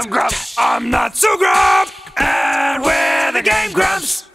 I'm Grump. I'm not so Grump. And we're the Game Grumps.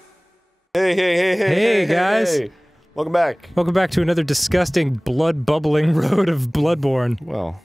Hey, hey, hey, hey, Hey, guys. hey. Welcome back. Welcome back to another disgusting, blood-bubbling road of Bloodborne. Well,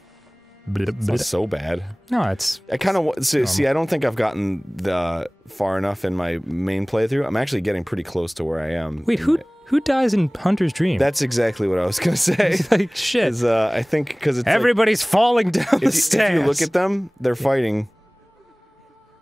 it's not so bad. No, it's I kind of see, see. I don't think I've gotten the far enough in my main playthrough. I'm actually getting pretty close to where I am. wait. Who my- who dies in Hunter's Dream? That's exactly what I was gonna say. like shit. Is uh, I think because it's like, Everybody's falling down the you, stairs. if you look at them, they're fighting.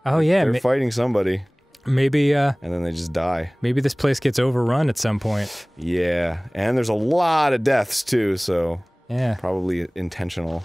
oh yeah, They're fighting somebody, maybe uh, and then they just die. maybe this place gets overrun at some point. Yeah, and there's a lot of deaths too, so Yeah, probably intentional.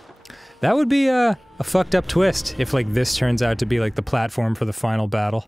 that would be a a fucked up twist if like this turns out to be like the platform for the final battle.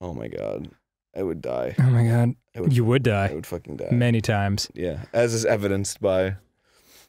Oh my god, I would die. Oh my god, would, you would die. I would fucking die. many times. Yeah, as is evidenced by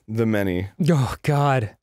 the many. Oh God,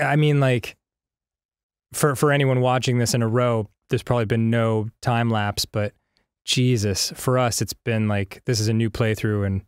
I mean, like, for for anyone watching this in a row, there's probably been no time lapse, but Jesus, for us, it's been like this is a new playthrough, and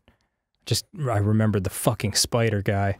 just I remembered the fucking spider guy.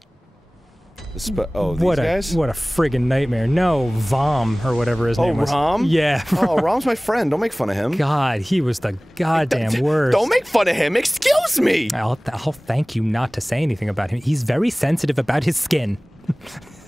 The sp- oh, these what a guys. what a friggin' nightmare! No, Vom or whatever his oh, name was. Rom. Yeah. oh, Rom's my friend. Don't make fun of him. God, he was the goddamn worst. Don't make fun of him. Excuse me. I'll, th- I'll thank you not to say anything about him. He's very sensitive about his skin.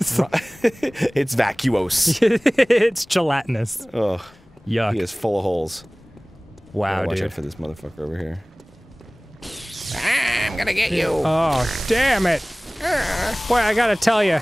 it's vacuous. it's gelatinous. Ugh, Yuck. he is full of holes. Wow, Gotta watch out for this motherfucker over here. I'm gonna get you. Oh, damn it. Boy, I gotta tell you,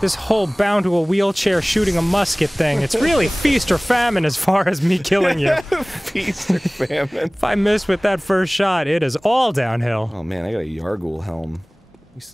this whole bound to a wheelchair shooting a musket thing, it's really feast or famine as far as me killing you. Feast or famine. if I miss with that first shot, it is all downhill. Oh man, I got a Yahar'gul helm.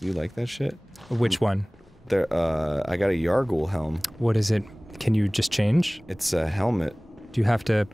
You, like that shit? Which one? There, uh, I got a Yahar'gul helm. What is it? Can you just change? It's a helmet. Do you have to do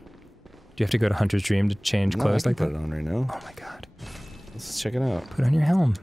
you have to go to Hunter's Dream to change No, I clothes like put that? it on right now. Oh my god. Let's check it out. Put on your helm.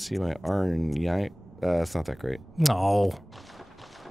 See my iron. Yeah, uh, it's not that great. No.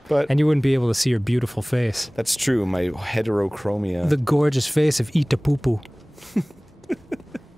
But And you wouldn't be able to see your beautiful face. that's true. My heterochromia. The gorgeous face of Ita Poo Poo.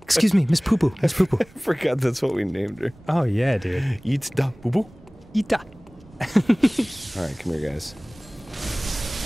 Excuse me, Miss Poo Poo. Miss Poo Poo. I forgot that's what we named her. Oh yeah, dude. Eat da boo boo. Ita. All right, come here, guys.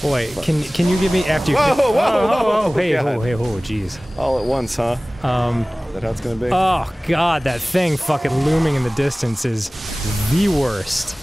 Boy, can can you give me after you? Whoa, whoa, oh, whoa, oh, oh, hey, God. oh, hey, oh, jeez. All at once, huh? Um, that how it's gonna be? oh god, that thing fucking looming in the distance is the worst.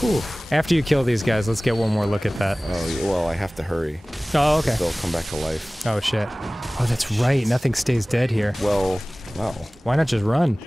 Whew. After you kill these guys, let's get one more look at that. oh, well, I have to hurry. Oh, okay. They'll come back to life. Oh shit. Oh, that's right. Nothing stays dead here. Well, no. Why not just run?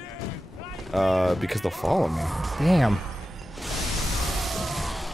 Uh, because they'll follow me. Damn.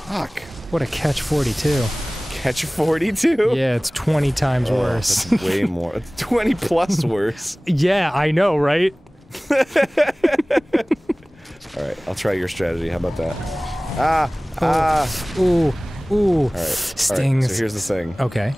Fuck. What a catch 42. Catch 42? Yeah, it's 20 times Oh, worse. that's way more. It's 20 plus worse. yeah, I know, right? All right, I'll try your strategy. How about that? Ah, ah. Ooh, ooh. All right. All right, Stings. so here's the thing. Okay.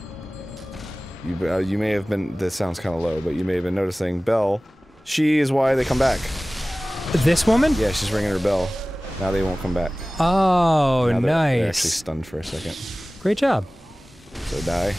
You, uh, you may have been. This sounds kind of low, but you may have been noticing Belle. She is why they come back. This woman? Yeah, she's ringing her bell. Now they won't come back. Oh, now they're, they're actually stunned for a second. Great job. So die.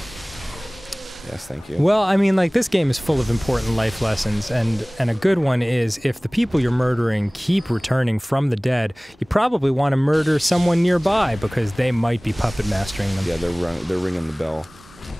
Yes, thank you. Well, I mean, like this game is full of important life lessons, and and a good one is if the people you're murdering keep returning from the dead, you probably want to murder someone nearby because they might be puppet mastering them. yeah, they're run, they're ringing the bell.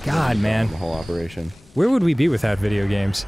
God, man. The whole operation. where would we be without video games?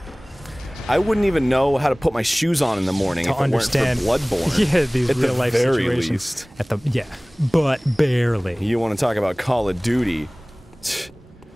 I wouldn't even know how to put my shoes on in the morning To if understand- it weren't for Bloodborne. Yeah, these At the real life very situations. least. At the yeah, but barely. You want to talk about Call of Duty?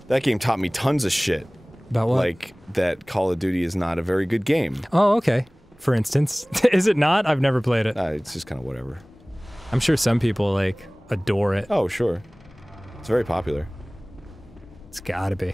That game taught me tons of shit. About what? Like that Call of Duty is not a very good game. oh, okay. For instance, is it not? I've never played it. Uh, it's just kind of whatever. I'm sure some people like adore it. Oh, sure. It's very popular. It's gotta be.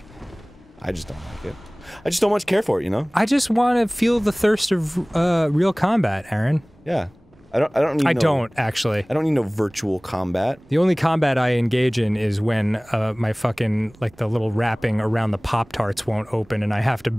I just don't like it. I just don't much care for it, you know? I just want to feel the thirst of uh, real combat, Arin. Yeah. I don't I don't need I no- don't actually. I don't need no virtual combat. The only combat I engage in is when uh, my fucking like the little wrapping around the pop tarts won't open, and I have to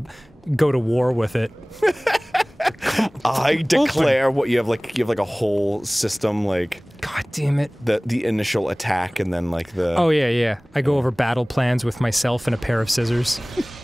go to war with it. I declare what you have like you have like a whole system like God damn it! the the initial attack and then like the Oh yeah, yeah. I go over battle plans with myself and a pair of scissors.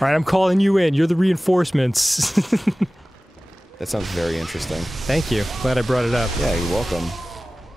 All right, I'm calling you in. You're the reinforcements. That sounds very interesting. Thank you. Glad I brought it up. Yeah, you're welcome.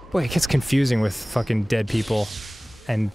Boy, it gets confusing with fucking dead people and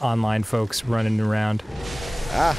online folks running around. Ah!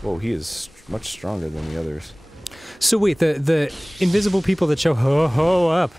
Whoa, he is much stronger than the others. So wait, the the invisible people that show ho ho up,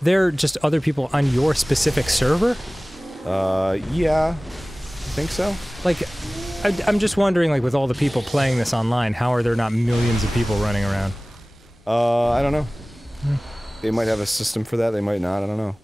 they're just other people on your specific server? Uh, yeah, think so. Like, I, I'm just wondering, like, with all the people playing this online, how are there not millions of people running around? Uh, I don't know. They might have a system for that. They might not. I don't know.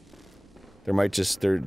There might just there,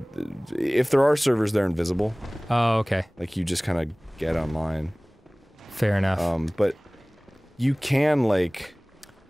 if there are servers, they're invisible. Oh, okay, Like you just kind of get online. fair enough. Um, but you can like.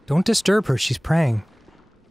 Don't disturb her; she's praying.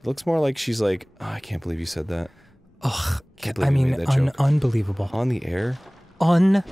Looks more like she's like. Oh, I can't believe you said that. Ugh, Can't I mean, un- joke. unbelievable. On the air, Un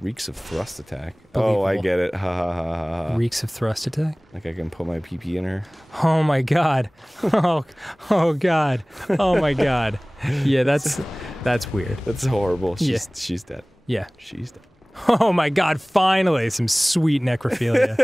reeks of thrust attack. Oh, I get it. Ha ha ha ha. ha. reeks of thrust attack. Like I can put my PP in her. Oh my god. Oh, oh god. Oh my god. Yeah, that's that's weird. That's horrible. She's Yeah. she's dead. Yeah. She's dead. Oh my god, finally some sweet necrophilia.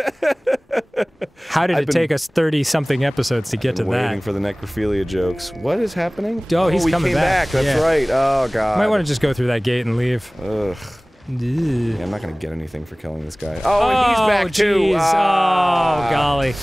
How did I've it take us 30 something episodes to get to waiting that? for the necrophilia jokes. What is happening? Oh, he's we coming came back. That's Yeah. right. Oh god. Might want to just go through that gate and leave. Ugh. Yeah, I'm not gonna get anything for killing this guy. Oh, and he's back too. jeez. Ah. Oh, golly.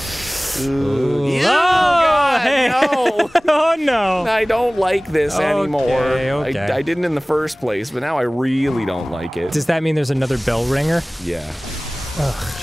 Ooh. Ooh. Oh, God, hey. no. oh, no. I don't like this anymore. Okay, okay. I, I didn't in the first place, but now I really don't like it. Does that mean there's another bell ringer? yeah.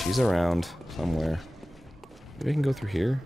She's around somewhere. Maybe I can go through here.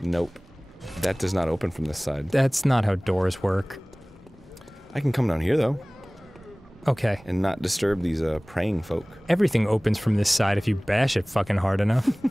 Nope. That does not open from this side. That's not how doors work. I can come down here though, Okay. and not disturb these uh, praying folk. Everything opens from this side if you bash it fucking hard enough.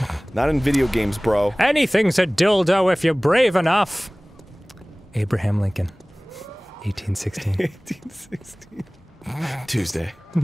Not in video games, bro. Anything's a dildo if you're brave enough. Abraham Lincoln, 1816. 1816. Tuesday.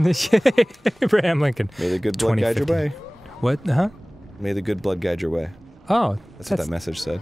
Abraham Lincoln. May the good blood guide your way. What? Huh? May the good blood guide your way. Oh, That's, that's, what that message said.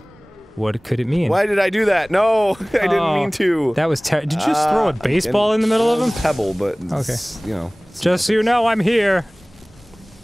what could it mean? Why did I do that? No, I didn't Oh, mean to. That was ter- Did you just throw Ah, a baseball in the middle of him? Pebble, but it's, you know. it's Just so you know, I'm here.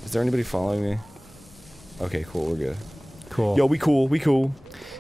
Is there anybody following me? Okay, cool. We're good. Cool. Yo, we cool. We cool.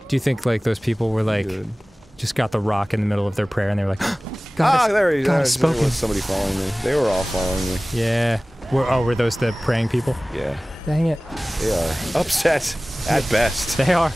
Do you think like those people were like good. just got the rock in the middle of their prayer and they were like, God, Ah, there he God there, has there spoken. was somebody following me. They were all following me. Yeah. Were, oh, were those the praying people? Yeah, Dang it. they are upset at best. They are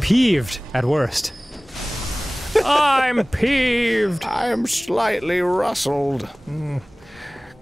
peeved at worst. I'm peeved. I am slightly rustled.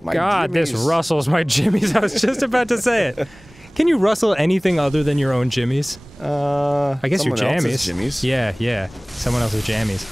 My God, this rustles my jimmies. I was just about to say it. Can you rustle anything other than your own jimmies? Uh, I guess your jammies. else's jimmies. Yeah, yeah. Someone else's jammies.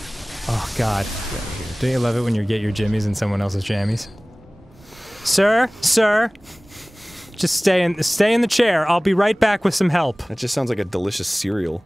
Oh God. Don't you love it when you get your jimmies in someone else's jammies? Sir, sir, just stay in stay in the chair. I'll be right back with some help. That just sounds like a delicious cereal.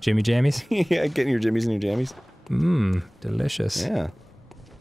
Jimmy jammies? yeah, getting your jimmies and your jammies. Mmm, delicious. Yeah.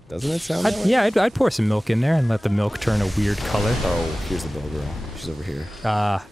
Doesn't it sound I'd, that way? yeah, I'd, I'd pour some milk in there and let the milk turn a weird color. Oh, here's the bell girl. She's over here. Ah,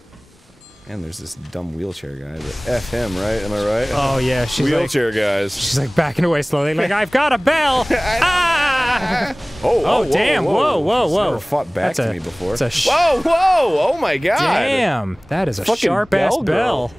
And there's this dumb wheelchair guy. But F him, right? Am I right? oh yeah, she's like wheelchair guys. she's like backing away slowly, like I've got a bell. ah! Oh, Oh, damn. Whoa, whoa, She's whoa. Never fought back That's to a- me before. that's a sh- whoa, whoa! Oh my god! Damn, that is a Fucking sharp ass bell girl. bell.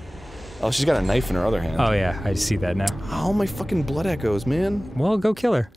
Oh, she's got a knife in her other hand. Oh yeah, I see that now. All my fucking blood echoes, man. Well, go kill her.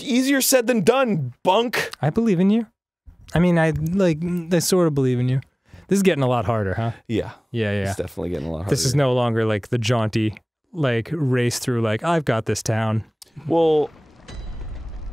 Easier said than done, bunk. I believe in you. I mean, I like, I sort of believe in you. This is getting a lot harder, huh? Yeah, Yeah, yeah. it's definitely getting a lot harder. This is no longer like the jaunty, like race through. Like I've got this town. Well,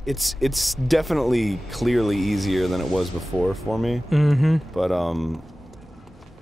it's it's definitely clearly easier than it was before for me. Mm-hmm. But um,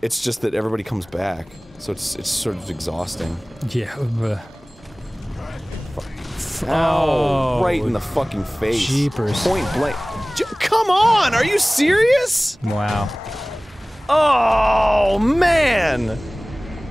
it's just that everybody comes back, so it's it's sort of exhausting. Yeah. Ow! Oh, right in the fucking face. jeepers. Point blank. J- come on! Are you serious? Wow. Oh man!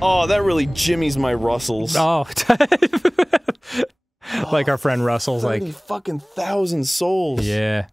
Oh, that really jimmies my Russells. Oh. like our friend Russell's like, fucking thousand souls. yeah.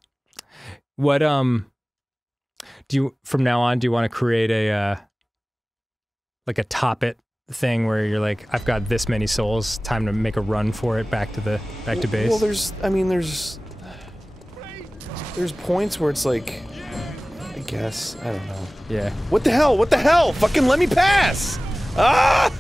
What um do you from now on do you want to create a uh like a top it thing where you're like I've got this many souls, time to make a run for it back to the back to base? Well, there's. I mean, there's. There's points where it's like. I guess I don't know. yeah. What the hell? What the hell? Fucking let me pass! Ah!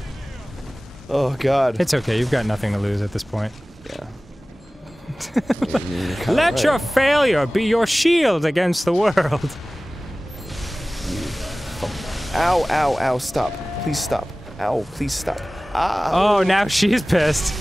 Oh god. It's okay. You've got nothing to lose at this point. yeah. Let right. your failure be your shield against the world. Ow, ow, ow, stop. Please stop. Ow, please stop. Ah, Oh, now she's pissed.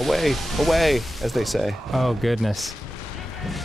away, away, as they say. Oh, goodness.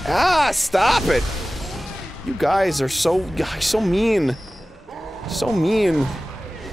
Ah, stop it! You guys are so, so mean. So mean.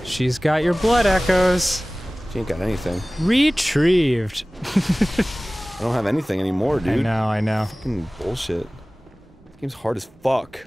She's got your blood echoes. She ain't got anything. Retrieved. I don't have anything anymore, dude. I know, I know. Fucking bullshit. This game's hard as fuck.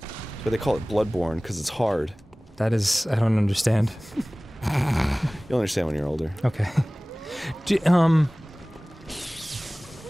That's why they call it Bloodborne, because it's hard. That is, I don't understand. You'll understand when you're older. Okay. Do, um,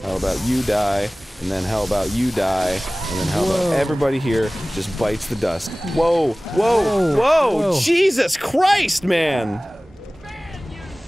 How about you die, and then how about you die, and then how Whoa. about everybody here just bites the dust. Whoa, whoa, Whoa, whoa, whoa. Jesus Christ, man!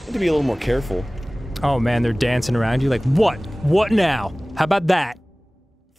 Need to be a little more careful. oh man, they're dancing around you like, what? What now? How about that?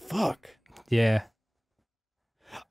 Fuck. Yeah,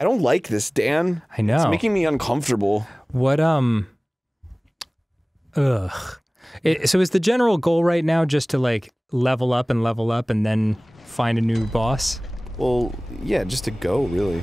I don't like this, Dan. I know. It's making me uncomfortable. What, um, ugh. I so is the general goal right now just to like level up and level up and then find a new boss? Well, yeah, just to go, really.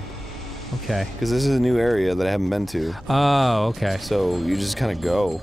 Okay. Because this is a new area that I haven't been to. Oh, okay. So you just kind of go.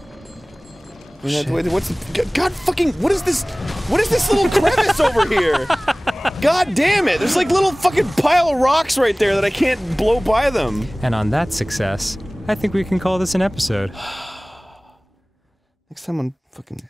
I mean, Shit. wait, what's the, God- God fucking, what is this? What is this little crevice over here? God damn it! There's like little fucking pile of rocks right there that I can't blow by them. And on that success, I think we can call this an episode. Next time on fucking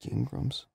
Game Grumps.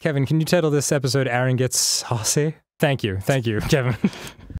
Kevin, can you title this episode Arin Gets Saucy? Thank you. Thank you, Kevin.